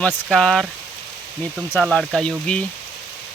नमस्कार. मी तुमचा लाडका योगी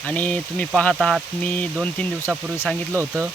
आणि तुम्ही पाहत आहात मी दोन तीन दिवसापूर्वी सांगितलं होतं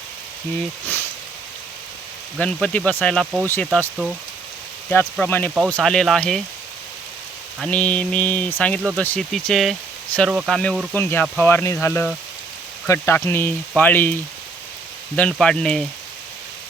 की गणपती बसायला पाऊस येत असतो त्याचप्रमाणे पाऊस आलेला आहे आणि मी सांगितलं होतं शेतीचे सर्व कामे उरकून घ्या फवारणी झालं खत टाकणी पाळी दंड पाडणे.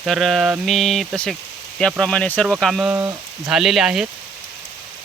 तर मी तसे त्याप्रमाणे सर्व कामं झालेले आहेत.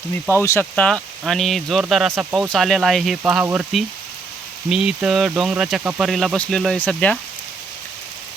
तुम्ही पाहू शकता आणि जोरदार असा पाऊस आलेला आहे हे पहा वरती. मी इथं डोंगराच्या कपारीला बसलेलो आहे सध्या.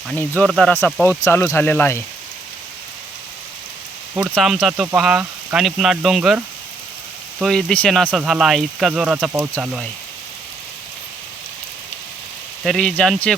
आणि जोरदार असा पाऊस चालू झालेला आहे. पुढचा आमचा तो पहा कानिपनाथ डोंगर. तोही दिशेनं असा झाला आहे. इतका जोराचा पाऊस चालू आहे. तरी ज्यांचे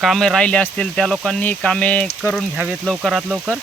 कामे राहिले असतील त्या लोकांनी कामे करून घ्यावेत लवकरात लवकर.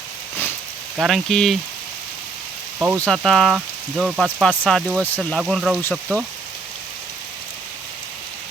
कारण की पाऊस आता जवळपास पाच सहा दिवस लागून राहू शकतो.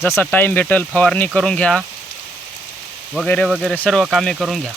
जसा टाईम भेटेल फवारणी करून घ्या. वगैरे वगैरे सर्व कामे करून घ्या.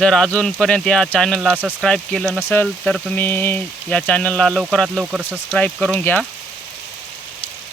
जर अजूनपर्यंत या चॅनलला सबस्क्राईब केलं नसेल तर तुम्ही या चॅनलला लवकरात लवकर सबस्क्राईब करून घ्या.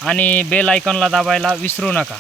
आणि बेल आयकॉनला दाबायला विसरू नका.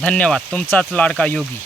धन्यवाद. तुमचाच लाडका योगी.